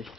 liberté.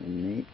Mais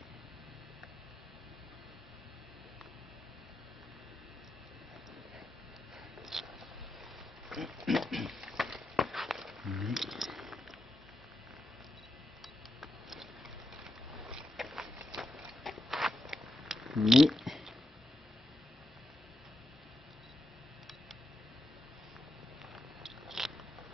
mais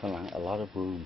ข้างหลัง a lot of room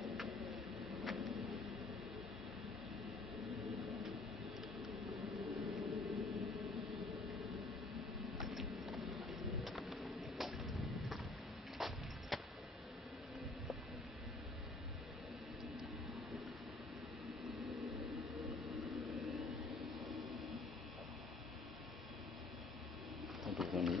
ตรงนี้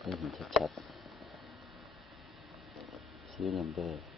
ได้เห็นชัดๆซื้อนัมเบอร์